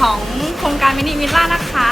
ของโครงการมินิวิลล่านะคะ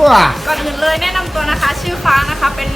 ว้าก่อนอื่นเลยแนะนำตัวนะคะ ชื่อฟ้านะคะ เป็น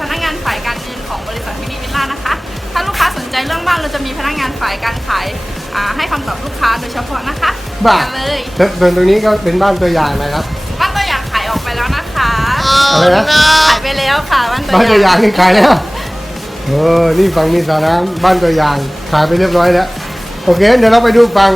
พนักงานฝ่ายการเงินของบริษัทมินิวิลล่านะคะ ถ้าลูกค้าสนใจเรื่องบ้านเราจะมีพนักงานฝ่ายการขายอ่าให้คำตอบลูกค้าโดยเฉพาะนะคะบ้ากันเลยส่วนตรงนี้ก็เป็นบ้านตัวอย่างนะครับ บ้านตัวอย่างขายออกไปแล้วนะคะ อะไรนะ ขายไปแล้วค่ะบ้านตัวบ้านตัวอาอย่ย่างงนี่ขายแล้วเออนี่ฝั่งมีสระน้ำบ้านตัวอย่างขายไปเรียบร้อยแล้ว โอเค เดี๋ยวเราไปดูฝั่ง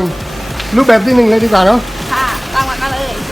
รูปแบบที่หนึ่งเลยดีกว่าเนาะ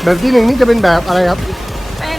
แบบที่หนึ่งนี่จะเป็นแบบอะไรครับเป็น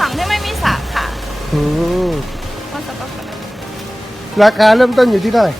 ฝั่งที่ไม่มีสระค่ะอืมวันสต็อกก่อนนะราคาเริ่มต้นอยู่ที่เท่าไหร่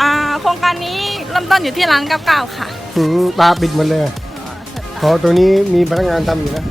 อ่าโครงการนี้เริ่มต้นอยู่ที่ร้าน99ค่ะอืมตาปิดหมดเลยอ่าเสร็จเพราะตัวนี้มีพนักงานทำอยู่นะ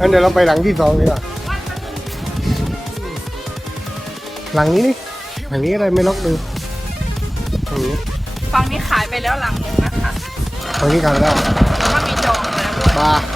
อันเดี๋ยวเราไปหลังที่สองดีกว่าวัดประทุมหลังนี้นี่หลังนี้อะไรไม่ล็อกดูหลังนี้ฝั่งนี้ขายไปแล้วหลังหนึงนะคะหลังนี้กันแล้วแล้วก็มีจองไปแล้วด้วยปลามา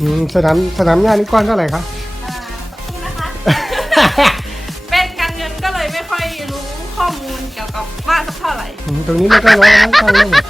อืมสนามสนามหญ้านี่กว้างเท่าไหร่ครับอ่าสักครู่นะคะ เป็นการเงินก็เลยไม่ค่อยรู้ข้อมูลเกี่ยวกับบ้านสักเท่าไหร่ อืมตรงนี้ไม่ต้องร้อนนะตั้งแล้วหมด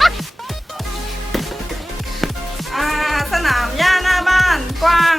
อ่าสนามหญ้าหน้าบ้านกว้าง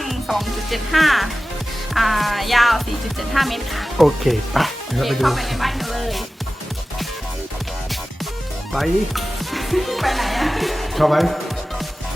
2.75 อ่ายาว 4.75 เมตรค่ะโอเคไปเดี๋ยวเดี๋เรายวไปดูเข้าไปในบ้านกันเลย ไป ไปไหนอะ เข้าไป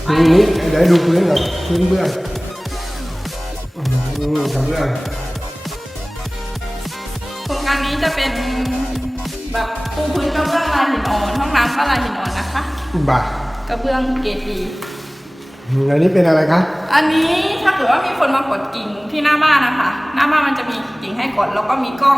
ทีนี้เดี๋ยวให้ดูพื้นก่อนพื้นเบื้องอืมทำเรื่องโครงการนี้จะเป็นแบบปูพื้นกระเบื้องลายหินอ่อนห้องน้ำก็ลายหินอ่อนนะคะบ่ากระเบื้องเกรดดีอืมอันนี้เป็นอะไรครับอันนี้ถ้าเกิดว่ามีคนมากดกิ่งที่หน้าบ้านนะคะหน้าบ้านมันจะมีกิ่งให้กดแล้วก็มีกล้อง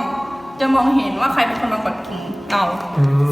จะมองเห็นว่าใครเป็นคนมากดกิ่งเรา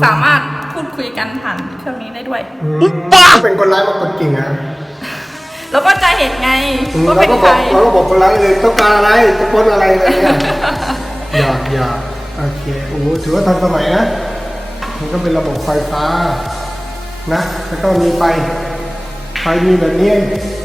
สามารถ พูดคุยกันผ่านเครื่องนี้ได้ด้วย อืมเป็นคนร้ายมากดกิ่งนะแล้วก็จะเห็นไงอืมว่าเราเป็นก็บใครอกเราก็บอกคนร้ายเลยต้องการอะไรจะปล้นอะไรอะไรเงี้ยอย่าอย่าโอเคโอ้โหถือว่าทันสมัยนะ มันก็เป็นระบบไฟฟ้านะแล้วก็มีไฟไฟมีแบบนี้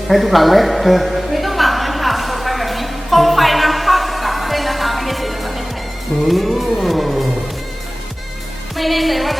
ให้ทุกหลังไหมเธอ ไม่ต้องหลังเลยค่ะโครงการแบบนี้โคมไฟนำเข้าจากต่างประเทศนะคะไม่ได้ซื้อในประเทศไทยอืมไม่แน่ใจว่าในประ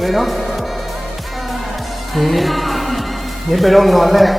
เลยเนาะอืมนี่เป็นห้องนอนแรก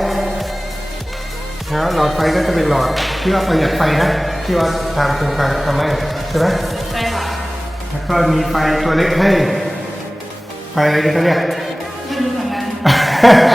นะหลอดไฟก็จะเป็นหลอดที่ว่าประหยัดไฟนะที่ว่าทางโครงการทำให้ใช่ไหมใช่ค่ะแล้วก็มีไฟตัวเล็กให้ ไฟอะไรนี่เขาเรียกไม่รู้เหมือนกัน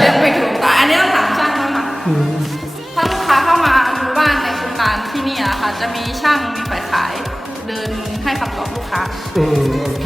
เรียกไม่ถูกแต่อันนี้ต้องถามช่างนะคะอืมถ้าลูกค้าเข้ามาดูบ้านในโครงการที่นี่อะค่ะจะมีช่างมีฝ่ายขายเดินให้คำตอบลูกค้าอืมโอเค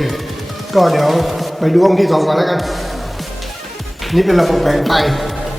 ก็เดี๋ยวไปดูห้องที่สองก่อนแล้วกัน นี่เป็นระบบแบ่งไฟ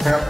นะครับ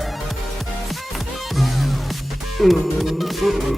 อืมอืมอืม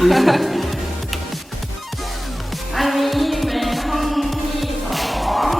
อืมอันนี้เป็นห้องที่สอง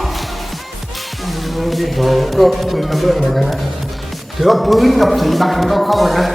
ห้องที่สองก็พื้นกระเบื้องเหมือนกันนะถือว่าพื้นกับสีบักมันก็เข้ากันนะ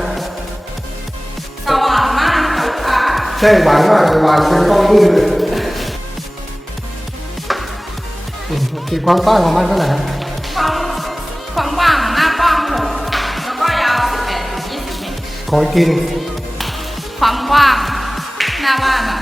สว่างมากค่ะลูกค้าใช่หวานมากหวานเป็นกล้องมืดเลย อืมโอเคความกว้างของมันเท่าไหร่ครับความความกว้าง หน้ากว้างหกแล้วก็ยาว 18ถึง20 เมตร ขอกินความกว้าง หน้าบ้านอะ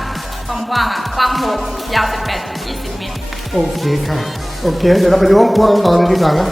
ความกว้างอะกว้างหกยาว 18ถึง20 เมตร โอเคค่ะ โอเค เดี๋ยวเราไปดูห้องครัวกันต่อเลยดีกว่านะ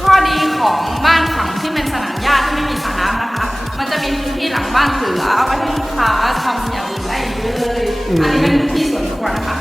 ข้อดีของบ้านฝังที่เป็นสนามหญ้าที่ไม่มีสระน้ำนะคะ มันจะมีพื้นที่หลังบ้านเหลือเอาไว้ให้ลูกค้าทำอย่างอื่นได้อีกเยอะเลยอืมอันนี้เป็นพื้นที่ส่วนตัวนะคะ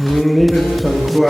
อืมนี่เป็นส่วนครัว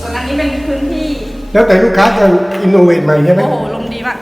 ส่วนอันนี้เป็นพื้นที่แล้วแต่ลูกค้าจะอินโนเวทใหม่ใช่ไหมโอ้โหลมดีมาก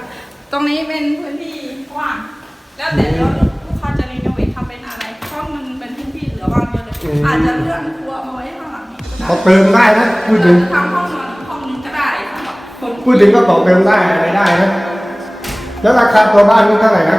ตรงนี้เป็นพื้นที่กว้างแล้วแต่แล้วลูกค้าจะรีโนเวททำเป็นอะไรเพราะมันเป็นพื้นที่เหลือว่างเยอะเลยอาจจะเลื่อนครัวมาไว้ข้างหลังนี้ก็ต่อได้เติมได้นะพูดถึงทำห้องนอนอีกห้องนึงก็ได้สำหรับคนพูดถึงก็ต่อเติมได้อะไรได้นะแล้วราคาตัวบ้านนี่เท่าไหร่นะ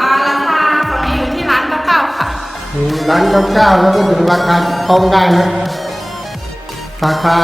อ่าราคาตรงนี้อยู่ที่ร้านเก้าเก้าค่ะอืมร้านเก้าเก้าแล้วก็ถึงราคาต้องได้นะ ราคา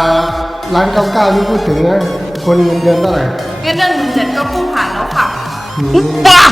ร้านเก้าเก้านี่พูดถึงนะ คนเงินเดือนเท่าไหร่เงินเดือนหมื่นเจ็ดก็กู้ผ่านแล้วค่ะอืม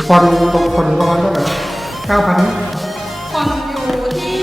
ผ่อนตกผ่อนประมาณเท่าไหร่เก้าพันคนอยู่ที่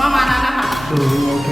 ประมาณนั้นนะคะอืมโอเค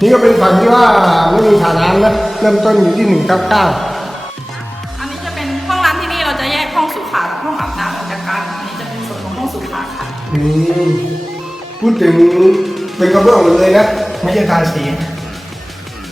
นี่ก็เป็นฝั่งที่ว่าไม่มีฐานะนะ เริ่มต้นอยู่ที่หนึ่งเก้าเก้าอันนี้จะเป็นห้องน้ำที่นี่เราจะแยกห้องสูขากับห้องอาบน้ำออกจากกัน อันนี้จะเป็นส่วนของห้องสุขาค่ะ อืมพูดถึงเป็นกระเบื้องหมดเลยนะ ไม่ใช่ทาสี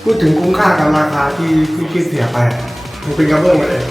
พูดถึงคุ้มค่ากับราคาที่ที่คิดเสียไปมันเป็นกระเบื้องหมดเลย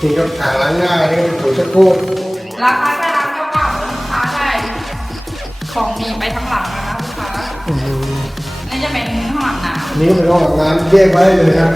นี่ก็อ่างล้างหน้านี่ก็เป็นโถชักโครกราคาแค่ร้านเก้าเก้าลูกค้าได้ของมีไปทั้งหลังนะคะลูกค้าอืมอันนี้จะเป็นห้องอาบน้ำอันนี้ก็เป็นห้องอาบน้ำแยกไว้เลยนะ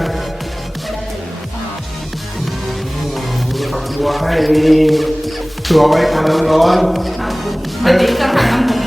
อืมมีฝักบัวให้มีตัวไว้ทำน้ำร้อนน้ำบุ้งไม่ติดเครื่องทำน้ำบุ้ง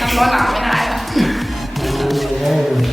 น้ำร้อนหลังไม่ได้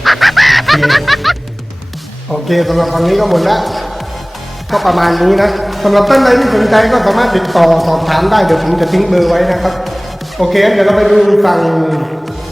ค่ะโอเคสำหรับฝั่งนี้ก็หมดแล้วก็ประมาณนี้นะสำหรับท่านใดที่สนใจก็สามารถติดต่อสอบถามได้เดี๋ยวผมจะทิ้งเบอร์ไว้นะครับ โอเคงั้นเดี๋ยวเราไปดูฝั่ง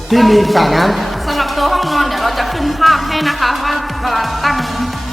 ที่มีสระน้ำสำหรับตัวห้องนอนเดี๋ยวเราจะขึ้นภาพให้นะคะ ว่าเวลาตั้ง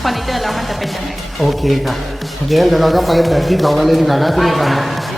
เฟอร์นิเจอร์แล้วมันจะเป็นยังไงโอเคค่ะโอเคงั้นเดี๋ยวเราก็ไปแบบที่สองกันเลยดีกว่านะที่มีสระน้ำ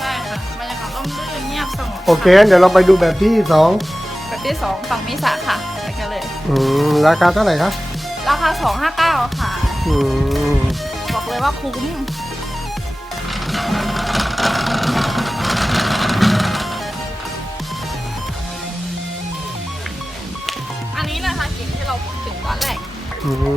ใช่ค่ะบรรยากาศร่มรื่นเงียบสงบโอเคงั้นเดี๋ยวเราไปดูแบบที่สองแบบที่สองฝั่งมิสระค่ะไปกันเลย อืมราคาเท่าไหร่ครับราคา259ค่ะ อืมบอกเลยว่าคุ้ม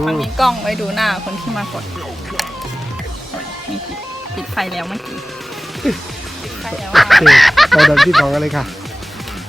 มันมมีกล้องไว้ดูหน้าคนที่มากดมีปิดปิดไฟแล้วเมื่อกี้ปิดไฟแล้วโอเคไปแบบที่สองกันเลยค่ะ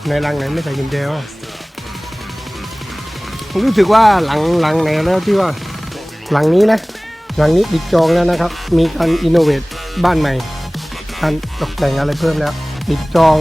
ในรังไหนไม่ใส่กุญแจวะผมรู้สึกว่าหลังหลังไหนแล้วที่ว่า หลังนี้นะ หลังนี้ปิดจองแล้วนะครับ มีการอินโนเวทบ้านใหม่การตกแต่งอะไรเพิ่มแล้วปิดจอง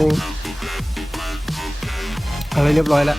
อะไรเรียบร้อยแล้ว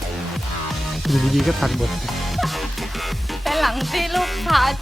อยู่ดีๆก็ตัดบท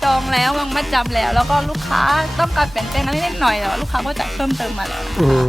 จองแล้ววางมัดจำแล้ว แล้วก็ลูกค้าต้องการเปลี่ยนแปลงนิดๆหน่อยๆแต่ว่าลูกค้าก็จ่ายเพิ่มเติมมาแล้ว อืม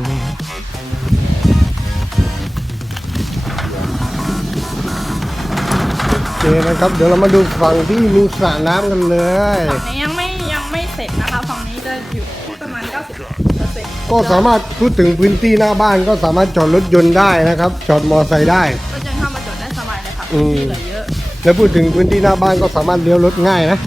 โอเคนะครับ เดี๋ยวเรามาดูฝั่งที่มีสระน้ำกันเลย ฝั่งนี้ยังไม่ยังไม่เสร็จนะคะฝั่งนี้จะอยู่ที่ประมาณ 90เปอร์เซ็นต์ก็สามารถพูดถึงพื้นที่หน้าบ้านก็สามารถจอดรถยนต์ได้นะครับ จอดมอเตอร์ไซค์ได้ ก็จะเข้ามาจอดได้สบายเลยค่ะอืพื้นมที่เหลือเยอะ แล้วพูดถึงพื้นที่หน้าบ้านก็สามารถเลี้ยวรถง่ายนะ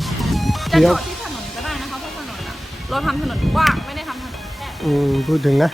จะเลี้จยวอดที่ถนนก็ได้นะคะเพราะถนนอะเราทำถนนกว้างไม่ได้ทำถนนแคบ อืมพูดถึงนะ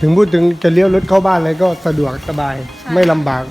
ถึงพูดถึงจะเลี้ยวรถเข้าบ้านอะไรก็สะดวกสบายไม่ลำบาก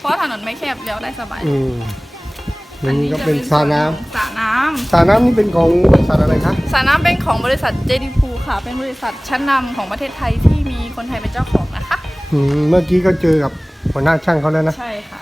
เพราะถนนไม่แคบเลี้ยวได้สบายอืมอันนี้ก็เป็นสระน้สระน้ำสระน้ำนี่เป็นของบริษัทอะไรคะำสระน้ำเป็นของบริษัทเจดีพูค่ะ เป็นบริษัทชั้นนำของประเทศไทยที่มีคนไทยเป็นเจ้าของนะคะ อืมเมื่อกี้ก็เจอกับหัวหน้าช่างเขาแล้วนะ ใช่ค่ะ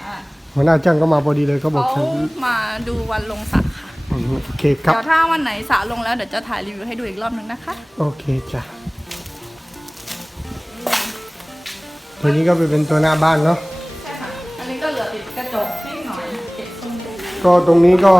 หัวหน้าช่างก็มาพอดีเลยเขาบอกเขาฉันมาดูวันลงสระค่ะอืม โอเคครับ เดี๋ยวถ้าวันไหนสระลงแล้วเดี๋ยวจะถ่ายรีวิวให้ดูอีกรอบนึงนะคะ โอเคจ้ะตัวนี้ก็เป็นตัวหน้าบ้านเนาะ ใช่ค่ะ อันนี้ก็เหลือติดกระจกนิดหน่อยเก็บตรงนี้ก็ตรงนี้ก็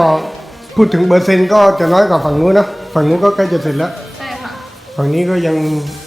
พูดถึงเปอร์เซ็นต์ก็จะน้อยกว่าฝั่งนู้นนะฝั่งนู้นก็ใกล้จะเสร็จแล้ว ใช่ค่ะ ฝั่งนี้ก็ยัง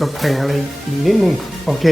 ตกแต่งอะไรอีกนิดนึง โอเค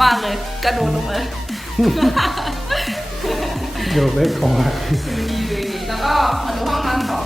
บ้านเลย กระโดดลงเลยเดี๋ยวไม่ขอแล้วก็มาดูห้องนอนสอง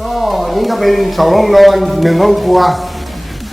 ก็นี่ก็เป็นสองห้องนอนหนึ่งห้องครัว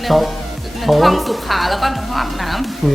หนึ่งสอง หนึ่งสองห้องสุขาแล้วก็หนึ่งห้องอาบน้ำอื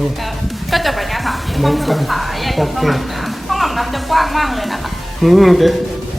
มก็ก็จะเป็นเนี้ยค่ะมีห้องสุขาแยกกับห้องอาบน้ำห้องอาบน้ำจะกว้างมากเลยนะคะอืมเด็ด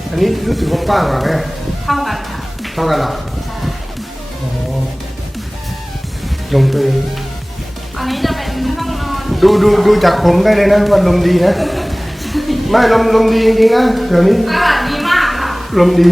อันนี้รู้สึกว่ากว้างกว่าไหมเท่ากันค่ะเท่ากันเหรอใช่อ๋อลงไปอันนี้จะเป็นห้องนอน ดูดูดูจากผมได้เลยนะว่าลมดีนะ ไม่ลมลมดีจริงๆนะเดี๋ยวนี้อากาศดีมากค่ะ ลมดี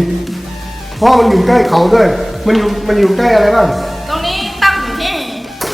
เพราะมันอยู่ใกล้เขาด้วย มันอยู่มันอยู่ใกล้อะไรบ้าง ตรงนี้ตั้งอยู่ที่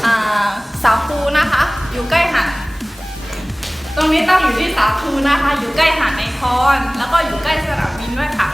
อ่าสาคูนะคะ อยู่ใกล้หาดตรงนี้ตั้งอยู่ที่สาคูนะคะ อยู่ใกล้หาดในทอน แล้วก็อยู่ใกล้สนามบินด้วยค่ะ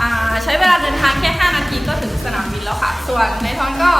อ่าใช้เวลาเดินทางแค่ 5 นาทีก็ถึงสนามบินแล้วค่ะ ส่วนในทอนก็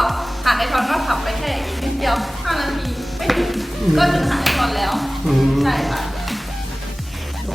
หาดในทอนก็ขับไปแค่อีกนิดเดียว5นาที ไม่ถึงก็ถึงหาดในทอนแล้ว อืมใช่ค่ะ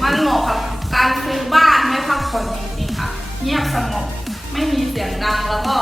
มันเหมาะกับการซื้อบ้านไม่พักผ่อนจริงๆค่ะ เงียบสงบไม่มีเสียงดังแล้วก็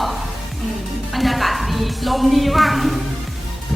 อืมบรรยากาศดีลมดีมาก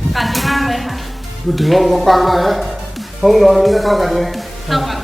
อากาศดีมากเลยค่ะ พูดถึงห้องก็กว้างมากนะห้องนอนนี้ก็เท่ากันไหมเท่ากัน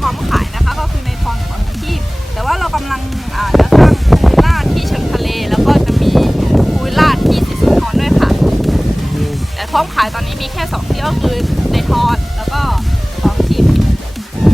พร้อมขายนะคะ ก็คือในทอนของที่แต่ว่าเรากำลังอ่าจะสร้างพูลวิลล่าที่เชิงทะเล แล้วก็จะมีพูลวิลล่าที่สีสุนทรด้วยค่ะ แต่พร้อมขายตอนนี้มีแค่สองที่ก็คือในทอนแล้วก็ของทีม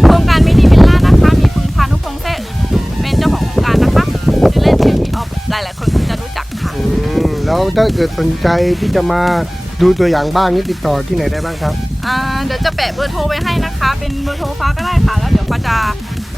โครงการมินิวิลล่านะคะ มีคุณพานุพงษ์แซ่อึ่งเป็นเจ้าของโครงการนะคะชื่อเล่นชื่อพี่ออฟหลายๆคนคงจะรู้จักค่ะอืมแล้วถ้าเกิดสนใจที่จะมา ดูตัวอย่างบ้านนี่ติดต่อที่ไหนได้บ้างครับ อ่าเดี๋ยวจะแปะเบอร์โทรไว้ให้นะคะ เป็นเบอร์โทรฟ้าก็ได้ค่ะ แล้วเดี๋ยวฟ้าจะ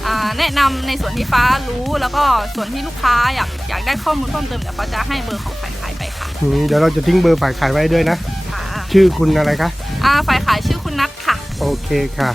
อ่าแนะนำในส่วนที่ฟ้ารู้ แล้วก็ส่วนที่ลูกค้าอยากอยากได้ข้อมูลเพิ่มเติมเดี๋ยวฟ้าจะให้เบอร์ของฝ่ายขายไปค่ะอืมเดี๋ยวเราจะทิ้งเบอร์ฝ่ายขายไว้ด้วยนะ ค่ะชื่อคุณอะไรคะ อ่าฝ่ายขายชื่อคุณนัทค่ะ โอเคค่ะ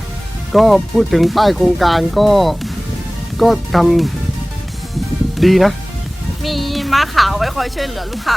ก็พูดถึงป้ายโครงการก็ก็ทำดีนะ มีม้าขาวไว้คอยช่วยเหลือลูกค้า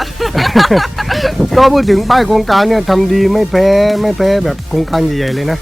ก็พูดถึงป้ายโครงการเนี่ยทำดีไม่แพ้ไม่แพ้แบบโครงการใหญ่ๆเลยนะ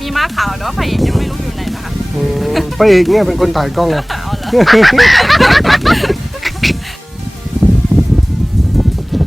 มีม้าขาวแต่ว่าพระเอกยังไม่รู้อยู่ไหนนะคะอืมพระเอกเนี่ยเป็นคนถ่ายกล้องนะ เอาเหรอ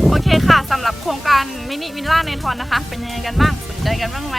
โอเคค่ะสำหรับโครงการมินิวิลล่าในทอนนะคะ เป็นยังไงกันบ้างสนใจกันบ้างไหม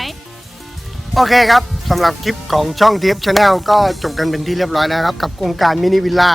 โอเคครับ สำหรับคลิปของช่องทีฟชาแนลก็จบกันเป็นที่เรียบร้อยแล้วครับ กับโครงการมินิวิลล่า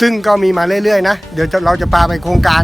ซึ่งก็มีมาเรื่อยๆนะ เดี๋ยวเราจะพาไปโครงการ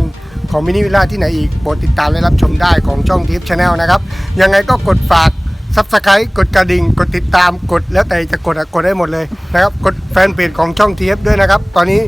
ของมินิวิลล่าที่ไหนอีกโปรดติดตามและรับชมได้ของช่องทีฟชาแนลนะครับ ยังไงก็กดฝากซับสไครต์กดกระดิ่ง กดติดตามกดแล้วแต่จะกดกดได้หมดเลยนะครับ กดแฟนเพจของช่องทีฟด้วยนะครับ ตอนนี้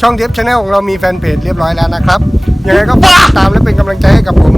ช่องทีฟชาแนลของเรามีแฟนเพจเรียบร้อยแล้วนะครับ ยังไงก็ฝากติดตามและเป็นกำลังใจให้กับผม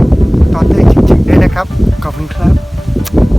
ตอนเต้จริงๆด้วยนะครับ ขอบคุณครับ